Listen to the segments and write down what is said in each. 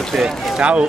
Grazie a te. Ciao.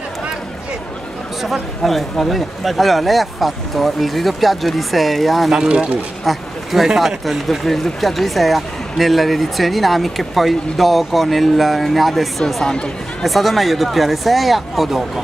Posso fare? Allora, vado io. allora, lei ha fatto il ridoppiaggio di Seiya Tanto nel... tu. Ah, tu hai fatto il, dopp- il ridoppiaggio di Seiya nell'edizione Dynamic e poi il Doco nel, in Hades Santos. È stato meglio doppiare Seiya o Doco?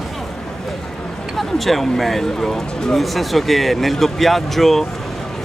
Ma non c'è un meglio, nel senso che nel doppiaggio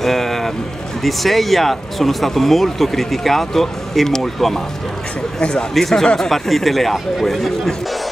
ehm, di Seiya sono stato molto criticato e molto amato. Sì, esatto. Lì si sono spartite le acque.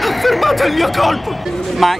Ha fermato il mio colpo! Ma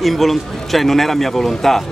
cioè non era mia volontà,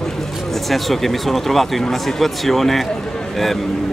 nel senso che mi sono trovato in una situazione ehm,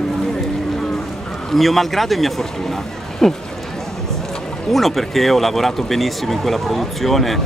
mio malgrado e mia fortuna. Uno perché ho lavorato benissimo in quella produzione,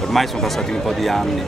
ormai sono passati un po' di anni.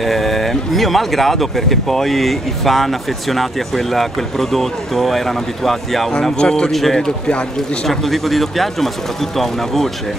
Eh, mio malgrado perché poi i fan affezionati a quella- a quel prodotto erano abituati a A una un certo voce, tipo di doppiaggio, un diciamo. certo tipo di doppiaggio, ma soprattutto a una voce.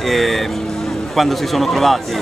E, mh, quando si sono trovati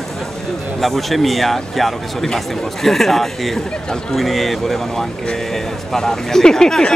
la voce mia, chiaro che sono rimasti un po' spiazzati, alcuni volevano anche spararmi alle gambe.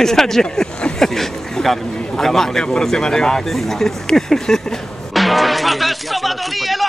Sì, bucav- bucavano le gomme della macchina. Adesso vado lì e!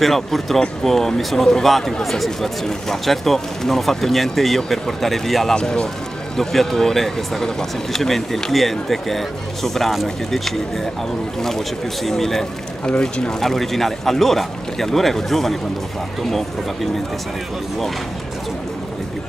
Però purtroppo mi sono trovato in questa situazione qua. Certo non ho fatto niente io per portare via l'altro doppiatore, questa cosa qua, semplicemente il cliente che è sovrano e che decide ha voluto una voce più simile All'originale. all'originale. Allora, perché allora ero giovane quando l'ho fatto, mo probabilmente sarei fuori luogo, insomma non lo farei più.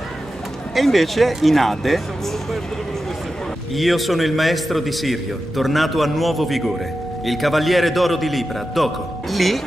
E invece in Ade Io sono il maestro di Sirio, tornato a nuovo vigore. Il cavaliere d'oro di Libra, Doko. lì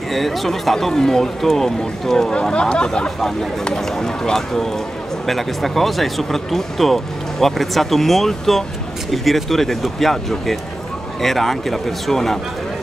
eh, sono stato molto molto amato dai fan del, hanno trovato bella questa cosa e soprattutto ho apprezzato molto il direttore del doppiaggio che era anche la persona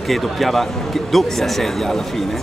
che doppiava che doppia Sedia alla fine.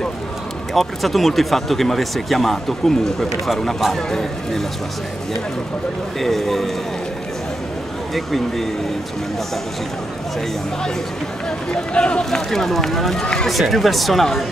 Ho apprezzato molto il fatto che mi avesse chiamato comunque per fare una parte nella sua serie. E, e quindi insomma è andata così sei andata così Ultima domanda, ma questa è più personale.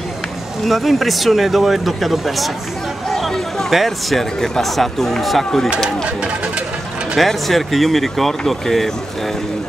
Una tua impressione dopo aver doppiato Berserk? Berserk è passato un sacco di tempo. Berserk io mi ricordo che ehm,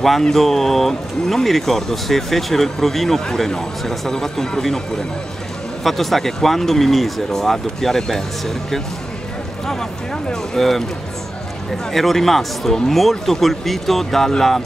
quando non mi ricordo se fecero il provino oppure no, se era stato fatto un provino oppure no. Fatto sta che quando mi misero a doppiare Berserk ehm, ero rimasto molto colpito dalla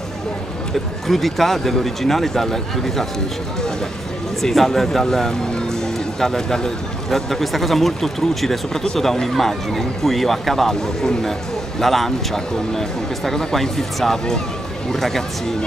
eh, crudità dell'originale, dalla crudità si dice, vabbè, dal- dal, mm, dal- dal- da, da questa cosa molto trucida e soprattutto da un'immagine in cui io a cavallo con la lancia, con, con questa cosa qua infilzavo un ragazzino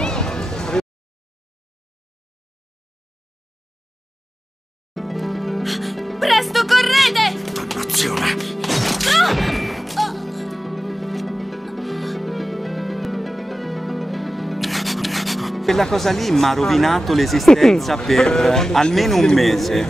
Quella cosa lì mi ha rovinato l'esistenza per almeno un mese.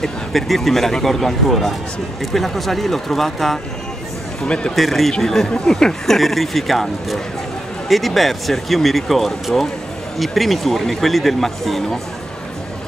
E per dirti me la ricordo ancora. E quella cosa lì l'ho trovata terribile, terrificante. E di Berserk io mi ricordo i primi turni, quelli del mattino.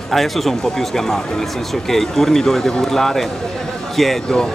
Adesso sono un po' più sgamato, nel senso che i turni dove devo urlare chiedo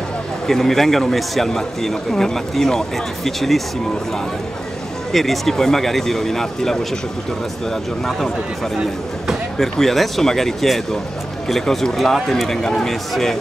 che non mi vengano messi al mattino, perché al mattino è difficilissimo urlare e rischi poi magari di rovinarti la voce per tutto il resto della giornata, non puoi più fare niente. Per cui adesso magari chiedo che le cose urlate mi vengano messe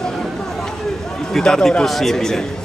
il più tardi possibile.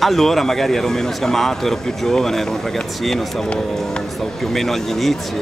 Allora magari ero meno sgamato, ero più giovane, ero un ragazzino, stavo, stavo più o meno agli inizi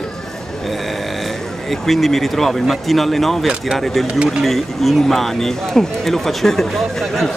eh, e quindi mi ritrovavo il mattino alle 9 a tirare degli urli inumani e lo facevo.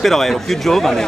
Però ero più giovane,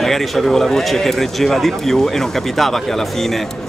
magari avevo la voce che reggeva di più e non capitava che alla fine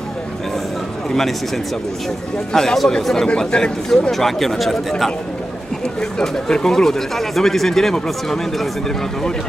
rimanessi senza voce. Adesso devo stare un po' attento, insomma, ho anche una certa età. Per concludere, dove ti sentiremo prossimamente? Dove sentiremo la tua voce?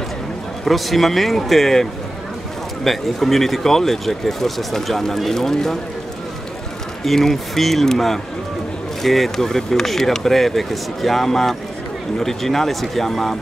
Prossimamente, beh, in Community College, che forse sta già andando in onda, in un film che dovrebbe uscire a breve, che si chiama, in originale si chiama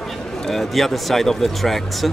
eh, The Other Side of the Tracks,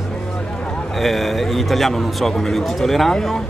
Eh, in italiano non so come lo intitoleranno,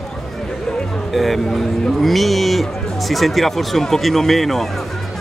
Ehm, mi si sentirà forse un pochino meno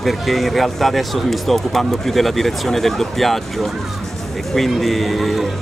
perché in realtà adesso mi sto occupando più della direzione del doppiaggio e quindi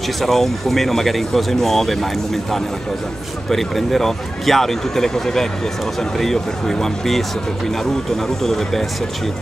ci sarò un po' meno magari in cose nuove, ma è momentanea la cosa, poi riprenderò. Chiaro, in tutte le cose vecchie sarò sempre io, per cui One Piece, per cui Naruto, Naruto dovrebbe esserci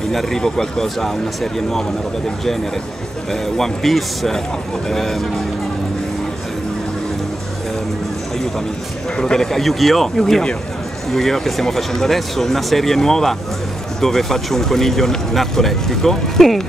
in arrivo qualcosa, una serie nuova, una roba del genere. Eh, One Piece, ehm, aiutami, quello delle Yu-Gi-Oh! Yu-Gi-Oh! Yu-Gi-Oh! che stiamo facendo adesso, una serie nuova dove faccio un coniglio narcolettico che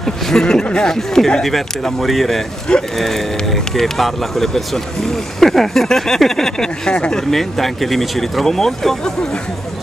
mi diverte da morire eh, che parla con le persone. Tormenta, anche lì mi ci ritrovo molto.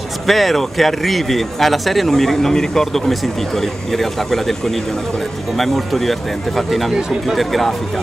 Spero che arrivi. Ah, la serie non mi, non mi ricordo come si intitoli in realtà quella del coniglio narcolettico ma è molto divertente fatta in computer grafica.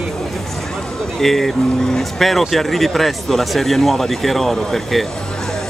E mh, spero che arrivi presto la serie nuova di Keroro perché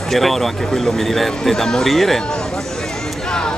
Keroro anche quello mi diverte da morire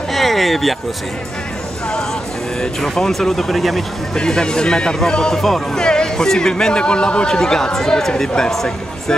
e via così. Eh, ce lo fa un saluto per gli amici per gli utenti del Metal Robot Forum, possibilmente con la voce di cazzo, se possibile di Berserk, se,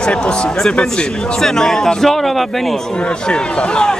Se è possibile. se possibile. Se no, Zoro va benissimo.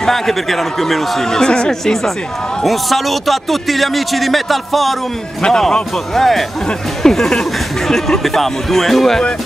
Ma anche perché erano più o meno simili. Sì, infatti. sì. Un saluto a tutti gli amici di Metal Forum! Metal No, Robot. Eh! Ne famo due. Due.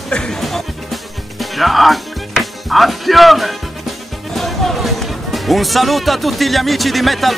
Un saluto a tutti gli amici di Metal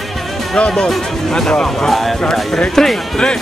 Robot. Metal Robot. Dai, dai, dai. Tre. Tre.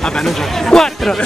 Vabbè, non c'è. Quattro.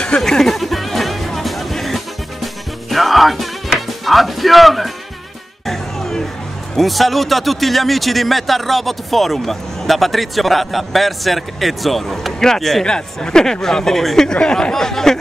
Un saluto a tutti gli amici di Metal Robot Forum da Patrizio Prata, Berserk e Zoro. Grazie. Grazie.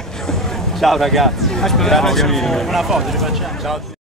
Ciao ragazzi. Grazie mille. Una foto ci facciamo.